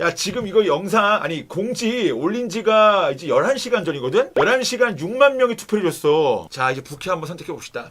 야 지금 이거 영상 아니 공지 올린 지가 이제 11시간 전이거든? 11시간 6만 명이 투표해줬어 자 이제 부캐 한번 선택해 봅시다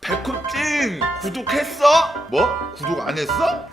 백호찡 구독했어? 뭐? 구독 안 했어?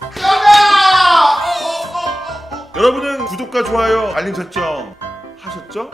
여러분은 구독과 좋아요 알림 설정 하셨죠?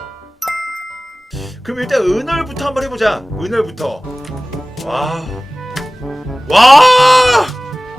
그럼 일단 은월부터 한번 해보자 은월부터 와 와!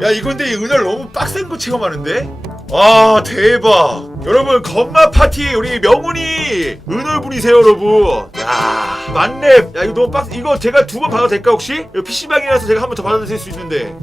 야 이건데 이 은월 너무 빡센 거 체험하는데? 와 대박. 여러분 건마 파티 우리 명훈이 은월 분이세요 여러분. 야 만렙 야 이거 너무 빡 이거 제가 두 번 받아도 될까 혹시? 이거 PC방이라서 제가 한 번 더 받아드릴 수 있는데.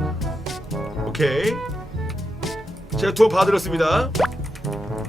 오케이. 제가 두 번 받아드렸습니다.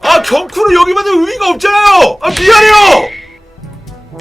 아 경쿠를 여기 받을 의미가 없잖아요! 아 미안해요!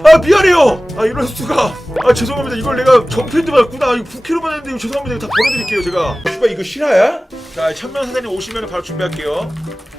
아 미안해요! 아 이럴 수가. 아 죄송합니다. 이걸 내가 정편도 받았구나 이거 9kg 받았는데 이거 죄송합니다. 이거 다 버려드릴게요 제가. 씨발 이거 실화야? 자 천명 사장님 오시면 바로 준비할게요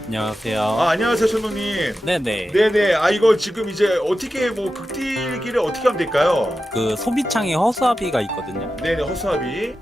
안녕하세요. 아 안녕하세요 천명님 네네. 네네 아 이거 지금 이제 어떻게 뭐 극딜기를 어떻게 하면 될까요? 그 소비창에 허수아비가 있거든요. 네네 허수아비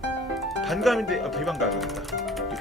반감인데 아 비반감 여기다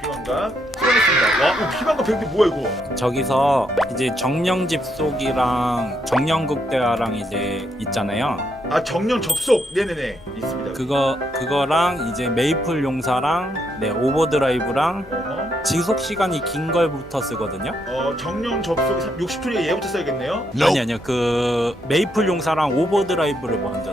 비반감 하셨습니다 와 어, 비반감 배우는데 뭐야 이거 저기서 이제 정령 집속이랑 정령 극대화랑 이제 있잖아요. 아 정령 접속 네네네 있습니다 그거 그거랑 이제 메이플 용사랑 네 오버드라이브랑 어허. 지속 시간이 긴 걸부터 쓰거든요. 어 정령 접속 60초에 얘부터 써야겠네요 아니 아니요 그 메이플 용사랑 오버드라이브를 먼저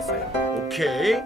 써요. 오케이.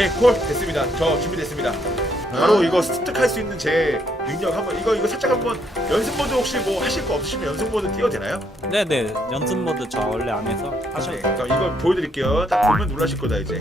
오케이 콜 됐습니다. 저 준비됐습니다. 바로 이거 습득할 수 있는 제 능력 한번 이거 이거 살짝 한번 연습 모드 혹시 뭐 하실 거 없으시면 연습 모드 띄워도 되나요? 네네 연습 모드 저 원래 안 해서 하셔도 네. 돼요. 그럼 이거 보여드릴게요. 딱 보면 놀라실 거다 이제.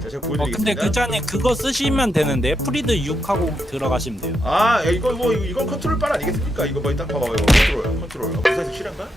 자 제가 어 보여드리겠습니다. 근데 그 전에 그거 쓰시면 되는데 프리드 6하고 들어가시면 돼요. 아 야, 이거 뭐 이거, 이건 컨트롤 빨 아니겠습니까? 이거 뭐딱 봐봐요. 컨트롤 컨트롤. 어, 부사에서 실한가?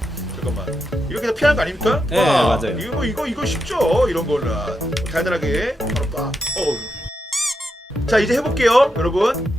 잠깐만. 이렇게 다 피하는 거 아닙니까? 네, 와, 맞아요. 이거 이거 이거 쉽죠. 이런 거는 달달하게 바로 빡. 어. 자 이제 해볼게요, 여러분.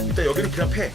일단 여기는 그냥 패.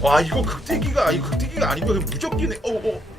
와 이거 극대기가 아니 극대기가 아니고 그냥 무적기네. 어 어.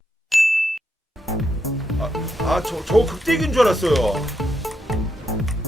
아 저 저 극대기인 줄 알았어요.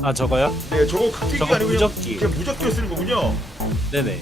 아 저거요? 네 저거 극대기가 저거 아니고 그냥, 무적기. 그냥 무적기로 쓰는 거군요. 네네.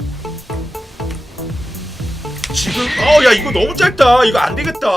지금 어 야 이거 너무 짧다. 이거 안 되겠다.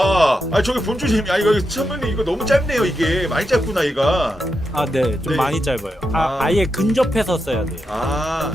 아 저기 본주님 아 이거 천명님 이거 너무 짧네요 이게 많이 짧구나 얘가. 아, 네, 좀 네. 많이 짧아요. 아, 아. 아. 예 근접해서 써야 돼요. 아,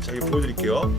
자 이거 보여드릴게요.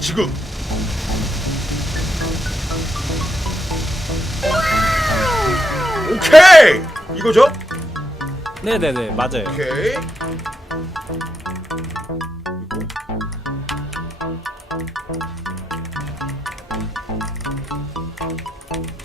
지금 오케이 이거죠? 네네네, 맞아요. 오케이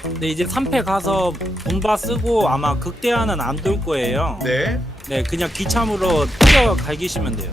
근데 이제 3패 가서 분바 쓰고 아마 극대화는 안 돌 거예요. 네 네, 그냥 기참으로 뛰어 갈기시면 돼요.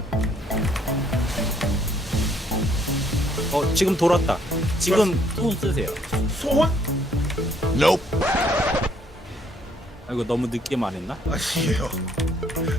어, 지금 돌았다. 지금 손 쓰세요. 소혼 아, 이거 너무 늦게 말했나? 아니에요.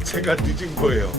제가 늦은 거예요.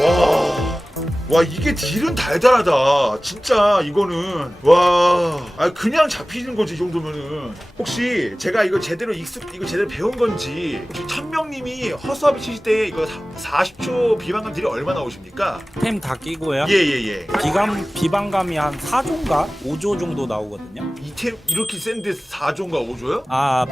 와, 와 이게 딜은 달달하다. 진짜 이거는 와, 아 그냥 잡히는 거지 이 정도면은. 혹시 제가 이거 제대로 익숙, 이거 제대로 배운 건지 혹시 천명님이 허수아비 치실 때 이거 40초 비방감 딜이 얼마 나오십니까? 템 다 끼고요. 예예 예. 비감 비방감이 한 4조인가 5조 정도 나오거든요. 이템 이렇게 센데 4조인가 5조요? 아,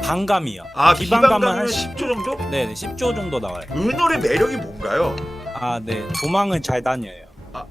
반감이요. 아 비방감은 비방감은 한 10조 정도? 네, 10조 정도 나와요. 은월의 매력이 뭔가요? 아, 네. 도망을 잘 다녀요. 아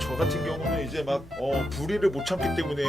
저 같은 경우는 이제 막 어, 불의를 못 참기 때문에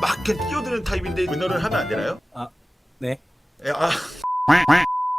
막 그냥 뛰어드는 타입인데 은어를 하면 안 되나요? 아, 네. 예, 아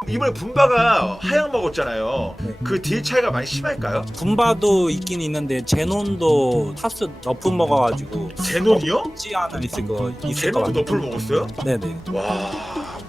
이번에 분바가 하향 먹었잖아요. 네. 그 딜 차이가 많이 심할까요? 분바도 있긴 있는데 제논도 타스 너프 먹어가지고 제논이요? 없지 않아 있을 거 있을 것 제논도 같아요. 너프를 먹었어요? 네네. 와,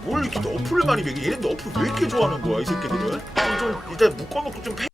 뭘 이렇게 너프를 많이 먹여? 얘는 너프 왜 이렇게 좋아하는 거야, 이 새끼들은? 좀, 좀 일단 묶어놓고 좀 패.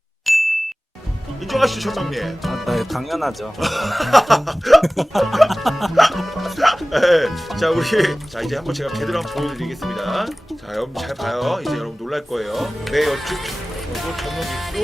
인정하시죠 천명님? 아, 네, 당연하죠. 네. 자 우리 자 이제 한번 제가 제대로 한번 보여드리겠습니다. 자 여러분 잘 봐요. 이제 여러분 놀랄 거예요. 매 여축 저도 전용 입고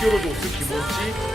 히어로드 오스 김원지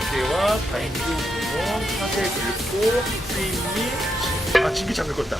기대와 바인드 구몬 사세 글고 스윙이 아 진기 잠글 껐다. 다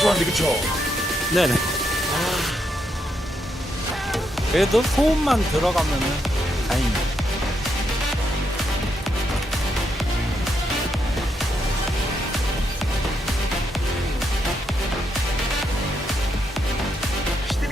좋았는데 그쵸? 네네. 그래도 소음만 들어가면은 다행이에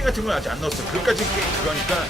같은 건 아직 안 넣었어. 그것까지 꽤 그거니까.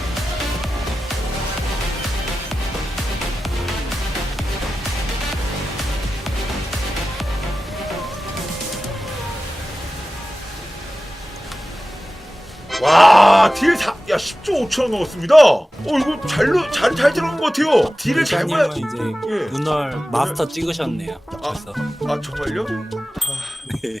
와, 딜 4, 야, 10조 5천 넣었습니다. 어, 이거 잘, 넣- 잘, 잘 들어간 것 같아요. 딜을 잘 봐야. 이제 예. 눈얼 마스터 찍으셨네요. 아. 그래서 아, 정말요? 네.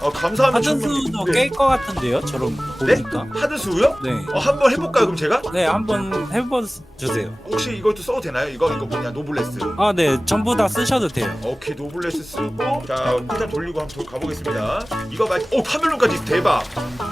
아, 감사합니다. 하드수도 청명님. 깰것 같은데요? 저런 네? 보니까. 하드수요? 네. 어, 한번 해볼까요, 그럼 제가? 네, 한번 해봐 주세요. 혹시 이것도 써도 되나요? 이거, 이거 뭐냐, 노블레스. 아, 네, 전부 다 쓰셔도 돼요. 오케이, 노블레스 쓰고. 자, 일단 돌리고 한번 도- 가보겠습니다. 이거 맞, 오, 파멜론까지 대박.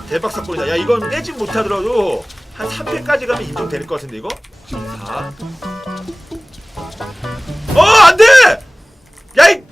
대박 사건이다. 야, 이건 빼진 못하더라도 한 3패까지 가면 인정될 것 같은데, 이거? 14. 어, 안 돼! 야, 이 개새끼!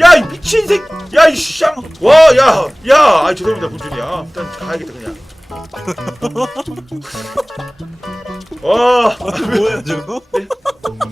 야, 이 미친 새끼! 야, 이 쌍! 와, 야, 야! 아, 죄송합니다, 군준이야. 일단 가야겠다, 그냥. 와, 뭐야, 저거?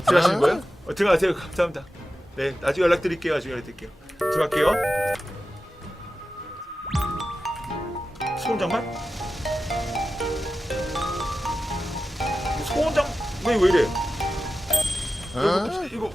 들어가시는 거예요? 어, 들어가세요. 감사합니다. 네, 나중에 연락드릴게요. 나중에 연락드릴게요. 들어갈게요. 소원장만? 소원장 왜 왜 이래? 이거, 이거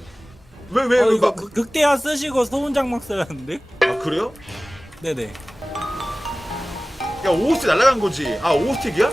왜 왜 어, 왜, 이거 막- 극- 극대화 쓰시고 소음장막 써야하는데 아 그래요? 네네. 야 오스틱 날라간 거지. 아 오스틱이야?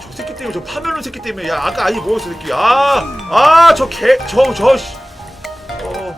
저 새끼 때문에 저 파멜론 새끼 때문에 야 아까 아니 뭐였어 새끼. 아 아 저 개 저 저 씨. 어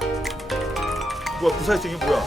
뭐야 부사일생이 뭐야?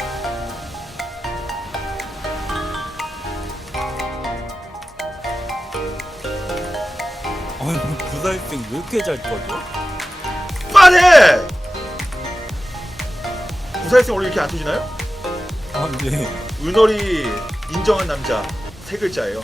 아니, 부사일생 왜 이렇게 잘 꺼져? 빠네. 부사일생 원래 이렇게 안 터지나요? 아, 네. 은월이 인정한 남자 세 글자예요.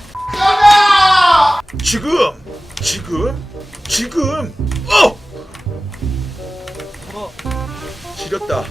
지금 지금 지금 어 어, 지렸다.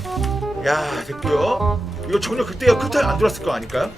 야 됐고요. 이거 전혀 그때가 끝에 안 들어왔을 거 아닐까요?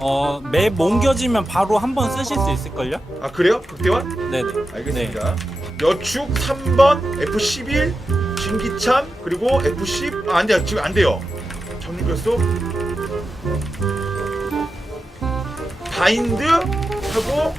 어, 맵 옮겨지면 바로 한 번 쓰실 수 있을걸요? 아 그래요? 극대화? 네네. 알겠습니다. 여축 3번 F11 진기참 그리고 F10 아 안돼요 지금 안 돼요. 정리별소 바인드 하고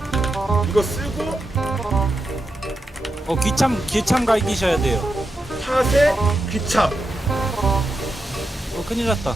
이거 쓰고 어, 귀참, 귀참 갈기셔야 돼요. 파세 귀참 어, 큰일 났다.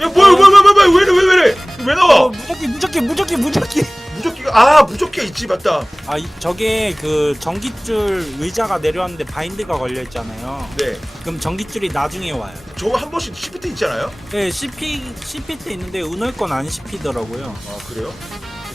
야 뭐야 뭐야 뭐야 뭐야 왜 이래 왜 이래 왜 어, 나와 무적기, 무적기, 무적기, 무적기! 아 무적기 있지 맞다 아, 이- 저게 그 전기줄 의자가 내려왔는데 바인드가 걸려 있잖아요. 네 그럼 전기줄이 나중에 와요. 저거 한 번씩 10트 있잖아요 네, CP, CPT 있는데 은월 건안 CP더라고요. 아 그래요?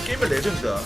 게임의 레전드다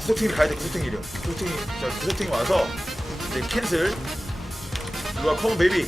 구소탱이 가야 돼 구소탱이려 구소탱이 자 구소탱이 와서 이제 캔슬 이거 컴온 베이비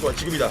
좋아 지금이다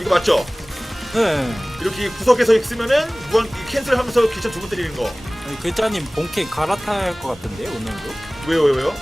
이거 맞죠? 네. 이렇게 구석에서 쓰면은 무한 캔슬 하면서 기차 두번 때리는 거 아니, 글자님 본캐 갈아타야 할 것 같은데요, 오늘도? 왜요 왜요 왜요?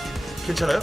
괜찮아요?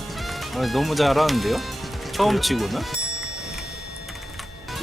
아, 너무 잘하는데요? 처음 그래요? 치고는?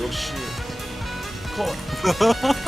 역시 컴온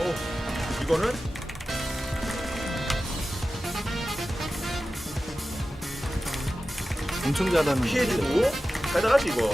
어 이거는 엄청 잘하는 피해주고 달달하지 이거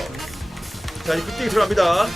자 이제 극딜 들어갑니다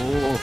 오,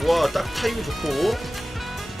좋아 딱 타이밍 좋고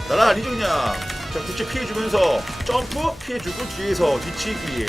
날아다니죠 그냥 자 구체 피해주면서 점프 피해주고 뒤에서 뒤치기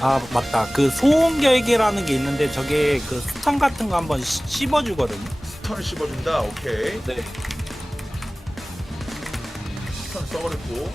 아 맞다 그 소음 결계라는 게 있는데 저게 그 스턴 같은 거 한번 씹- 씹어주거든요 스턴을 씹어준다. 오케이. 네 스턴 써버렸고.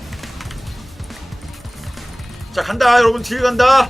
자 간다 여러분 딜 간다.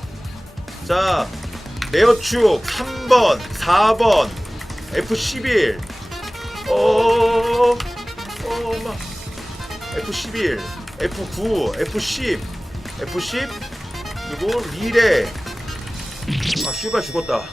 자 레어축 3번 4번 F11 어 어마 F11 F9 F10 F10 그리고 리레 아 슈발 죽었다.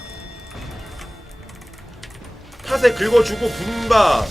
탓에 긁어주고 분바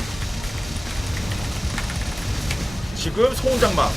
지금 소음장막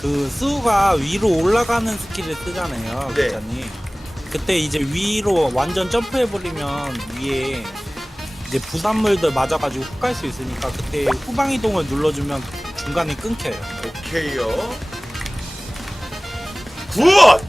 그 수가 위로 올라가는 스킬을 쓰잖아요 네. 기자님 그때 이제 위로 완전 점프해버리면 위에 이제 부산물들 맞아가지고 훅 갈 수 있으니까 그때 후방 이동을 눌러주면 중간에 끊겨요 오케이요. 굿!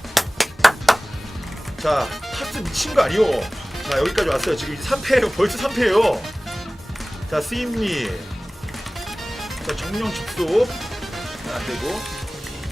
자, 탑스 미친 거 아니오. 자, 여기까지 왔어요. 지금 3패예요. 벌써 3패예요. 자, 스인미. 자, 정령. 자, 안 되고.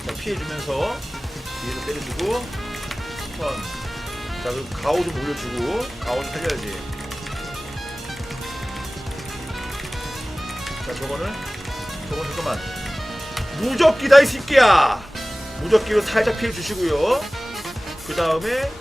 자, 피해주면서 뒤에서 때려주고. 선. 자, 그리고 가오 좀 올려주고. 가오 좀 살려야지. 자, 저거는 저거 잠깐만. 무적기다 이 새끼야. 무적기로 살짝 피해 주시고요. 그 다음에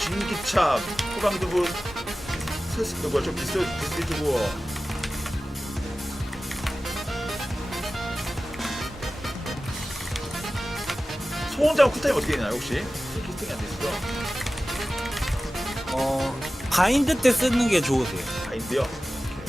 진기참 후방두분 스스 뭐야 좀 비슷 비슷해주고. 소원장 쿠타임 어떻게 되나요 혹시? 키스팅이 안 됐어. 어 바인드 때 쓰는 게 좋으세요 아닌데요.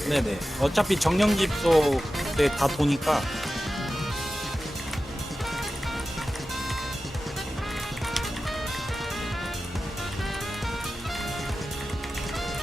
네네 어차피 정령집소 때 다 도니까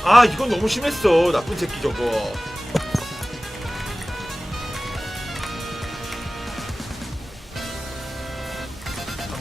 아 이건 너무 심했어 나쁜 새끼 저거.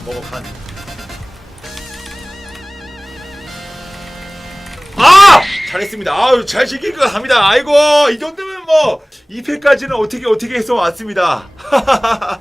먹어 간. 아 잘했습니다. 아유 잘것 합니다. 아이고 이 정도면 뭐 2패까지는 어떻게 어떻게 해서 왔습니다.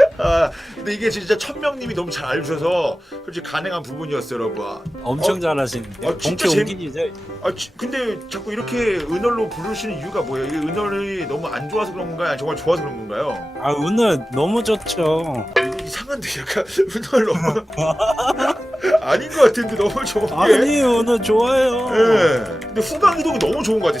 아, 근데 이게 진짜 천명님이 너무 잘 알려주셔서 솔직히 가능한 부분이었어요, 여러분. 엄청 어? 잘하시는데 어, 진짜 본캐 재미- 옮기지죠 아 지- 근데 자꾸 이렇게 은얼로 부르시는 이유가 뭐예요? 이게 은얼이 너무 안 좋아서 그런 건가요? 아니, 정말 좋아서 그런 건가요? 아 오늘 너무 좋죠 이상한데 약간 은얼 너무 아닌 것 같은데 너무 좋은 게. 아니 오늘 좋아요 예. 근데 후방 이동이 너무 좋은 것 같아요.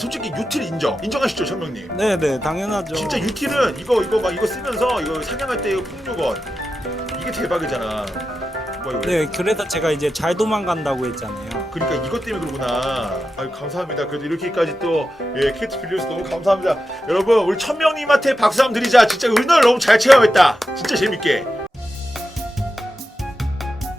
솔직히 유틸 인정. 인정하시죠, 천명님? 네네 당연하죠 진짜 유틸은 이거 이거 막 이거 쓰면서 이거 사냥할 때 이거 폭력원 이게 대박이잖아. 이거? 네 그래서 제가 이제 잘 도망간다고 했잖아요 그러니까 이것 때문에 그러구나. 아유 감사합니다. 그래도 이렇게까지 또 예, 캐트 빌려서 너무 감사합니다. 여러분 우리 천명님한테 박수 한번 드리자. 진짜 은어를 너무 잘 체험했다. 진짜 재밌게.